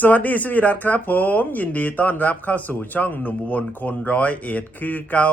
สวัสดีสวีรัตครับผม ยินดีต้อนรับเข้าสู่ช่องหนุ่มบลคนร้อยเอ็ดคือเกา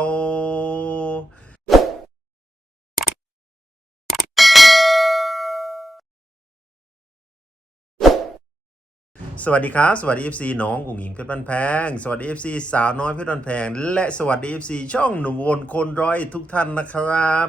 สวัสดีครับ สวัสดี FC น้องอุ๋งหญิงเพชรบ้านแพง สวัสดี FC สาวน้อยเพชรบ้านแพง และสวัสดี FC ช่องหนุ่มอุบลคนร้อยทุกท่านนะครับ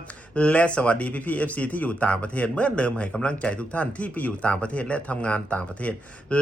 และสวัสดีพี่พี่ FC ที่อยู่ต่างประเทศเมื่อเดิมให้กำลังใจทุกท่านที่ไปอยู่ต่างประเทศและทำงานต่างประเทศ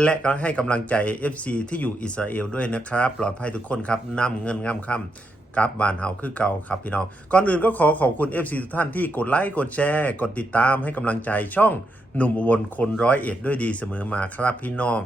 และก็ให้กำลังใจ FC ที่อยู่อิสราเอลด้วยนะครับปลอดภัยทุกคนครับนำเงินง่ำค่ำกลับบานเฮาคือเก่าครับพี่น้อง ก่อนอื่นก็ขอขอบคุณ FC ทุกท่านที่กดไลค์ กดแชร์ กดติดตามให้กำลังใจช่องหนุ่มอุบลคนร้อยเอ็ดด้วยดีเสมอมาครับพี่น้อง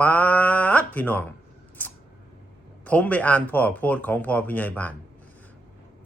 ป้าดพี่น้อง ผมไปอ่านพ่อโพสต์ของพ่อผู้ใหญ่บ้าน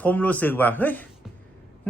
ผมรู้สึกว่า เฮ้ย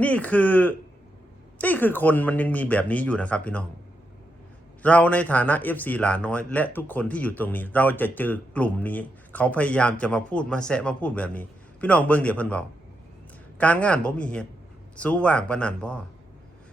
นี่คือ นี่คือคนมันยังมีแบบนี้อยู่นะครับ พี่น้อง เราในฐานะ FC หลาน้อย และทุกคนที่อยู่ตรงนี้ เราจะเจอกลุ่มนี้ เขาพยายามจะมาพูดมาแซะมาพูดแบบนี้ พี่น้องเบิ่งเดี๋ยวเพิ่นบอกการงานบ่มีเหตุสู้ว่างปานนันบ่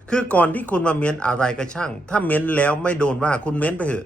คือก่อนที่คุณมาเม้นอะไรก็ช่าง ถ้าเม้นแล้วไม่โดนว่าคุณเม้นไปเถอะ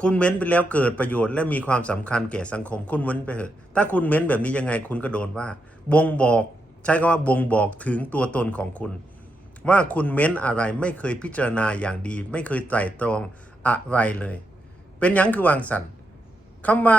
คุณเม้นไปแล้วเกิดประโยชน์และมีความสำคัญแก่สังคมคุณเม้นไปเถอะถ้าคุณเม้นแบบนี้ยังไงคุณก็โดนว่า บ่งบอกใช้คำว่าบ่งบอกถึงตัวตนของคุณ ว่าคุณเม้นอะไรไม่เคยพิจารณาอย่างดี ไม่เคยไตร่ตรองอะไรเลย เป็นยังคือวางสันคำว่า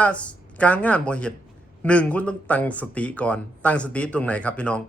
การงานบ่เหตุหนึ่งคุณต้องตั้งสติก่อน ตั้งสติตรงไหนครับพี่น้อง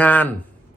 งาน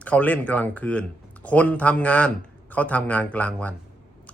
เขาเล่นกลางคืน คนทำงานเขาทำงานกลางวัน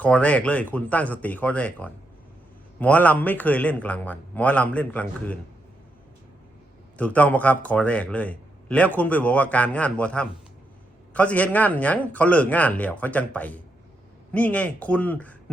ข้อแรกเลย คุณตั้งสติข้อแรกก่อน หมอลำไม่เคยเล่นกลางวัน หมอลำเล่นกลางคืน ถูกต้องไหมครับขอแรกเลย แล้วคุณไปบอกว่าการงานบ่ทำเขาสิเห็นงานยังเขาเลิกงานแล้วเขาจังไป นี่ไงคุณ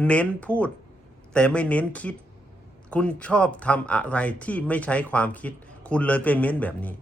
เน้นพูด แต่ไม่เน้นคิด คุณชอบทำอะไรที่ไม่ใช้ความคิด คุณเลยไปเม้นแบบนี้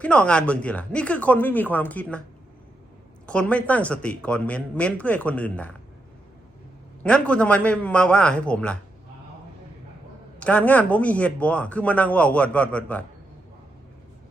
พี่น้องงานเบิ่งทีละนี่คือคนไม่มีความคิดนะ คนไม่ตั้งสติก่อนเม้น เม้นเพื่อให้คนอื่นด่างั้นคุณทำไมไม่มาว่าให้ผมล่ะ การงานผมมีเหตุบ่คือมานั่งว่าวดวดวดวด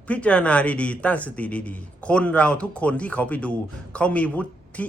พิจารณาดีๆ ตั้งสติดีๆ คนเราทุกคนที่เขาไปดู เขามีวุฒิ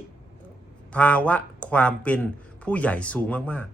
ภาวะความเป็นผู้ใหญ่สูงมาก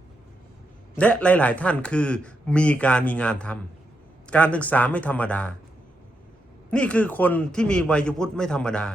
ๆ และหลาย ๆ ท่านคือมีการมีงานทำการศึกษาไม่ธรรมดา นี่คือคนที่มีวัยวุฒิไม่ธรรมดา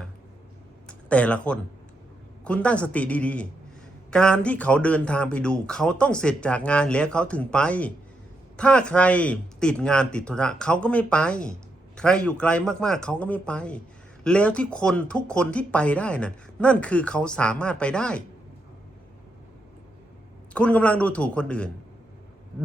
แต่ละคน คุณตั้งสติดีๆ การที่เขาเดินทางไปดู เขาต้องเสร็จจากงานแล้วเขาถึงไป ถ้าใครติดงานติดธุระเขาก็ไม่ไป ใครอยู่ไกลมากๆเขาก็ไม่ไป แล้วที่คนทุกคนที่ไปได้นั่นนั่นคือเขาสามารถไปได้ คุณกำลังดูถูกคนอื่น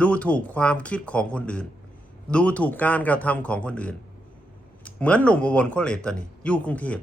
ดูถูกความคิดของคนอื่น ดูถูกการกระทำของคนอื่น เหมือนหนุ่มอุบลโคเลตตอนนี้ อยู่กรุงเทพ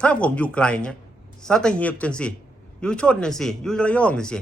ถ้าผมอยู่ไกลเงี้ยสัตหีบจังสิอยู่ชนจังสิอยู่ระยองจังสิ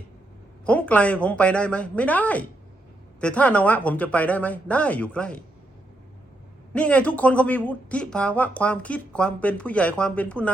ผมไกลผมไปได้ไหมไม่ได้ แต่ถ้านวะผมจะไปได้ไหม ได้อยู่ใกล้ นี่ไงทุกคนเขามีวุฒิภาวะความคิดความเป็นผู้ใหญ่ความเป็นผู้น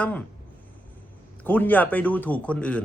ำคุณอย่าไปดูถูกคนอื่น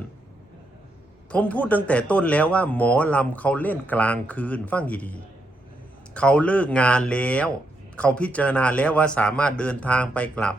ผมพูดตั้งแต่ต้นแล้วว่า หมอลำเขาเล่นกลางคืนฟังดีๆเขาเลิกงานแล้ว เขาพิจารณาแล้วว่าสามารถเดินทางไปกลับ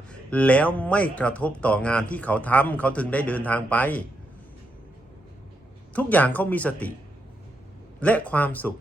แล้วไม่กระทบต่องานที่เขาทำเขาถึงได้เดินทางไป ทุกอย่างเขามีสติ และความสุข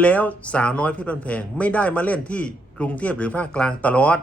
แล้วสาวน้อยเพชรบ้านแพงไม่ได้มาเล่นที่กรุงเทพหรือภาคกลางตลอด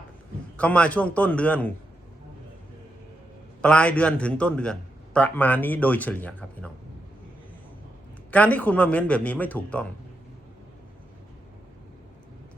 เขามาช่วงต้นเดือน ปลายเดือนถึงต้นเดือน ประมาณนี้โดยเฉลี่ยครับพี่น้อง การที่คุณมาเม้นแบบนี้ไม่ถูกต้อง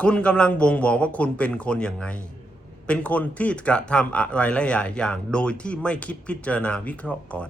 คุณกำลังบ่งบอกว่าคุณเป็นคนอย่างไง เป็นคนที่กระทำอะไรหลายอย่าง โดยที่ไม่คิดพิจารณาวิเคราะห์ก่อน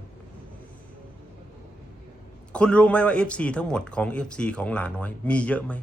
คุณรู้ไหมว่า FC ทั้งหมดของ FC ของหลาน้อย มีเยอะไหม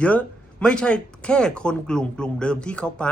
เยอะไม่ใช่แค่คนกลุ่มกลุ่มเดิมที่เขาไป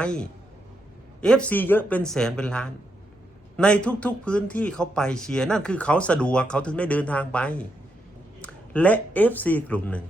FC เยอะเป็นแสนเป็นล้าน ในทุกๆพื้นที่เขาไปเชียร์นั่นคือเขาสะดวกเขาถึงได้เดินทางไป และ FC กลุ่มหนึ่ง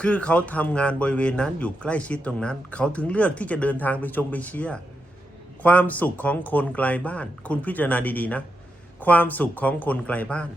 คือเขาทำงานบริเวณนั้นอยู่ใกล้ชิดตรงนั้น เขาถึงเลือกที่จะเดินทางไปชมไปเชียร์ความสุขของคนไกลบ้าน คุณพิจารณาดีๆนะ ความสุขของคนไกลบ้าน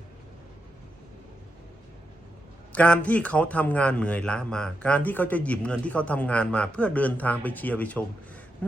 การที่เขาทำงานเหนื่อยล้ามา การที่เขาจะหยิบเงินที่เขาทำงานมา เพื่อเดินทางไปเชียร์ไปชม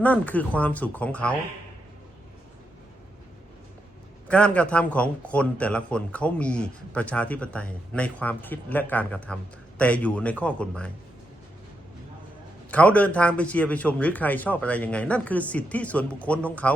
นั่นคือความสุขของเขา การกระทำของคนแต่ละคนเขามีประชาธิปไตยในความคิดและการกระทำแต่อยู่ในข้อกฎหมาย เขาเดินทางไปเชียร์ไปชม หรือใครชอบอะไรยังไง นั่นคือสิทธิส่วนบุคคลของเขา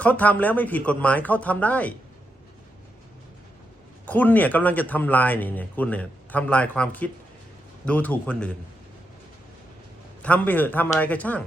เขาทำแล้วไม่ผิดกฎหมายเขาทำได้ คุณเนี่ยกำลังจะทำลายนี่เนี่ยคุณเนี่ยทำลายความคิดดูถูกคนอื่นทำไปเถอะทำอะไรก็ช่าง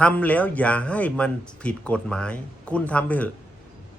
ทำแล้วอย่าให้มันผิดกฎหมาย คุณทำไปเถอะ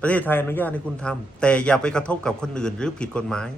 ประเทศไทยอนุญาตให้คุณทำแต่อย่าไปกระทบกับคนอื่นหรือผิดกฎหมาย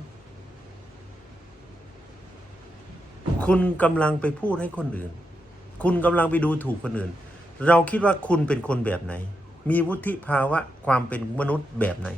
คุณกำลังไปพูดให้คนอื่น คุณกำลังไปดูถูกคนอื่น เราคิดว่าคุณเป็นคนแบบไหน มีวุฒิภาวะความเป็นมนุษย์แบบไหน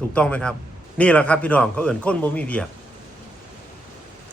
ถูกต้องไหมครับ นี่แหละครับพี่น้องเขาเอื่นคนบ่มีเบียก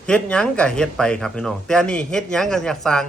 เฮ็ดยั้งกับเฮ็ดไปครับพี่น้อง แต่อันนี่เฮ็ดยั้งกับอยากสร้าง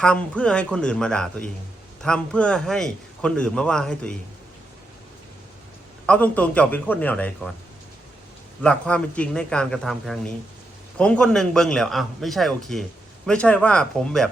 ทำเพื่อให้คนอื่นมาด่าตัวเองทำเพื่อให้คนอื่นมาว่าให้ตัวเอง เอาตรงๆเจ้าเป็นคนแนวใดก่อน หลักความเป็นจริงในการกระทำครั้งนี้ ผมคนหนึ่งเบิ่งแล้วอ้าวไม่ใช่โอเค ไม่ใช่ว่าผมแบบ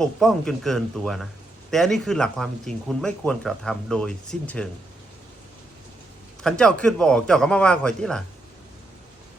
ปกป้องจนเกินตัวนะแต่อันนี้คือหลักความเป็นจริงคุณไม่ควรกระทำโดยสิ้นเชิง ขันเจ้าขึ้นบอกเจ้าก็มาว่าข่อยที่ล่ะ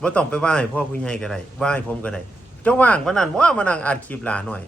ว่าต้องไปว่าให้พ่อผู้ใหญ่ก็ได้ว่าให้ผมก็ได้เจ้าว่างวันนั้นว่ามานั่งอัดคลิปลาหน่อย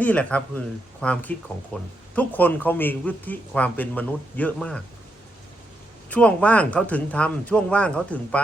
นี่แหละครับ คือความคิดของคน ทุกคนเขามีวิธีความเป็นมนุษย์เยอะมาก ช่วงว่างเขาถึงทำช่วงว่างเขาถึงไป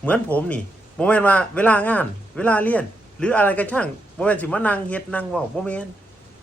เหมือนผมนี่โมเมนว่าเวลางาน เวลาเรียน หรืออะไรก็ช่างโมเมนต์สิมานั่งเฮ็ดนั่งว่าโมเมนต์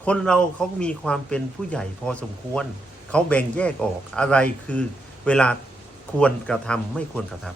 คนเราเขามีความเป็นผู้ใหญ่พอสมควร เขาแบ่งแยกออก อะไรคือเวลาควรกระทำไม่ควรกระท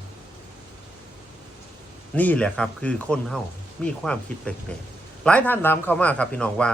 ำนี่แหละครับ คือคนเฮามีความคิดแปลกๆหลายท่านถามเข้ามาครับพี่น้องว่า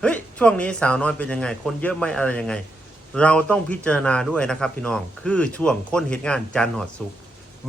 เฮ้ยช่วงนี้สาวน้อยเป็นยังไง คนเยอะไหมอะไรยังไง เราต้องพิจารณาด้วยนะครับพี่น้องคือช่วงค้นเหตุงานจันทร์หอดสุก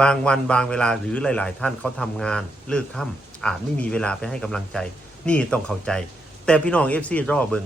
บางวันบางเวลาหรือหลาย ๆ ท่านเขาทำงานเลิกค่ำอาจไม่มีเวลาไปให้กำลังใจ นี่ต้องเข้าใจ แต่พี่น้อง FC รอเบิง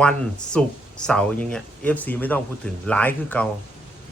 วันศุกร์เสาร์อย่างเงี้ย FC ไม่ต้องพูดถึงหลายคือเกา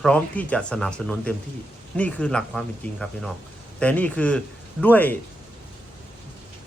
พร้อมที่จะสนับสนุนเต็มที่ นี่คือหลักความเป็นจริงครับพี่น้องแต่นี่คือด้วย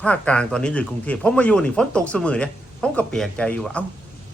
ภาคกลางตอนนี้หรือกรุงเทพผมมาอยู่นี่ฝนตกเสมอเนี่ยผมก็แปลกใจอยู่ว่าเอ้า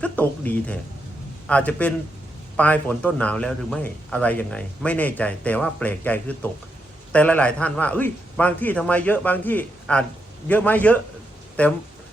ก็ตกดีแท้อาจจะเป็นปลายฝนต้นหนาวแล้วหรือไม่อะไรยังไง ไม่แน่ใจ แต่ว่าแปลกใจคือตก แต่หลาย ๆ ท่านว่าเอ้ย บางที่ทำไมเยอะบางที่อาจเยอะไหมเยอะ แต่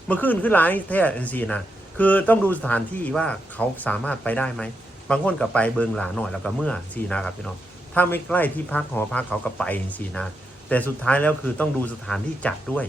เมื่อคืนขึ้นหลายแท้เอ็นซีนะ คือต้องดูสถานที่ว่าเขาสามารถไปได้ไหม บางคนก็ไปเบิงหลาหน่อยแล้วก็เมื่อซีนะครับพี่น้อง ถ้าไม่ใกล้ที่พักหอพักเขาก็ไปเองซีนะแต่สุดท้ายแล้วคือต้องดูสถานที่จัดด้วย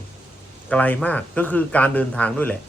ไกลมากก็คือการเดินทางด้วยแหละ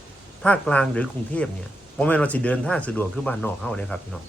ภาคกลางหรือกรุงเทพเนี่ยโมเมนต์ว่าสิเดินทางสะดวกขึ้นบ้านนอกเข้าเลยครับพี่น้อง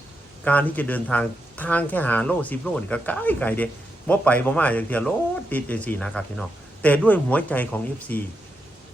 การที่จะเดินทางทางแค่หาโลสิบโลนี่ก็ไกลไกลเด้บ่ไปบ่มาอย่างเดียวรถติดเอซีนะครับพี่น้อง แต่ด้วยหัวใจของ FC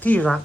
ที่รัก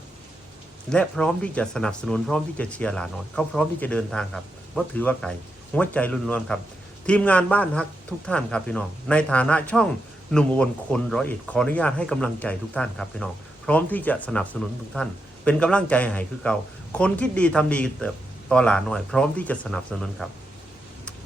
และพร้อมที่จะสนับสนุนพร้อมที่จะเชียร์หลานน้อยเขาพร้อมที่จะเดินทางครับว่าถือว่าไกลหัวใจล้วนครับ ทีมงานบ้านฮักทุกท่านครับพี่น้อง ในฐานะช่องหนุ่มอุบลคนร้อยเอ็ดขออนุญาตให้กำลังใจทุกท่านครับพี่น้อง พร้อมที่จะสนับสนุนทุกท่าน เป็นกำลังใจให้คือเก่าคนคิดดีทำดีเติบต่อหลานน้อย พร้อมที่จะสนับสนุนครับ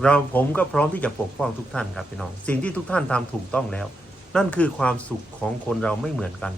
เราผมก็พร้อมที่จะปกป้องทุกท่านครับพี่น้อง สิ่งที่ทุกท่านทำถูกต้องแล้ว นั่นคือความสุขของคนเราไม่เหมือนกัน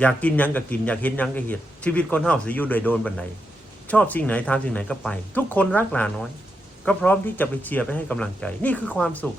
อยากกินยังก็กิน อยากเห็นยังก็เห็นชีวิตคนเฮาสิอยู่โดยโดนบันไดชอบสิ่งไหนทำสิ่งไหนก็ไป ทุกคนรักหลาน้อย ก็พร้อมที่จะไปเชียร์ไปให้กำลังใจ นี่คือความสุข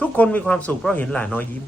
ทุกคนมีความสุขเพราะเห็นหลาน้อยยิ้ม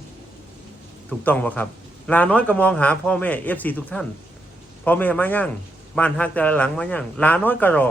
ถูกต้องปะครับหลาน้อยก็มองหาพ่อแม่เอฟซีทุกท่านพ่อแม่มาย่างบ้านฮักแต่ละหลังมาย่างหลาน้อยก็รอ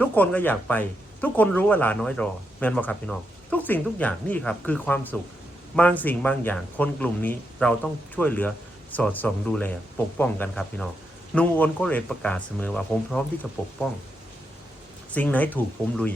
ทุกคนก็อยากไป ทุกคนรู้ว่าหลานน้อยรอแม่นบ่ครับพี่น้องทุกสิ่งทุกอย่างนี่ครับคือความสุข บางสิ่งบางอย่างคนกลุ่มนี้เราต้องช่วยเหลือ สอดส่องดูแลปกป้องกันครับพี่น้องนุ่มโอนก็เลยประกาศเสมอว่าผมพร้อมที่จะปกป้อง สิ่งไหนถูกผมลุย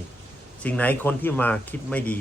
สิ่งไหนคนที่มาคิดไม่ดี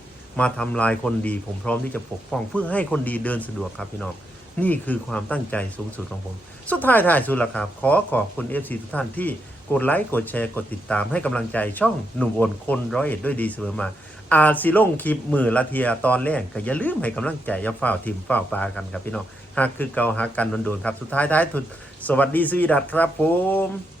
มาทำลายคนดี ผมพร้อมที่จะปกป้อง เพื่อให้คนดีเดินสะดวกครับพี่น้องนี่คือความตั้งใจสูงสุดของผม สุดท้ายท้ายสุดละครับ ขอขอบคุณเอฟซีทุกท่านที่ กดไลค์ กดแชร์ กดติดตามให้กำลังใจช่องหนุ่มโอนคนร้อยเอ็ดด้วยดีเสมอมา อาจสิลงคลิปมือละเทียตอนแรกก็อย่าลืมให้กำลังใจอย่าฝ้าทิมฝ้าปลากันครับพี่น้องหากคือเกาหากันโดนๆครับ สุดท้ายท้ายทุดสวัสดีสวีดัตครับผม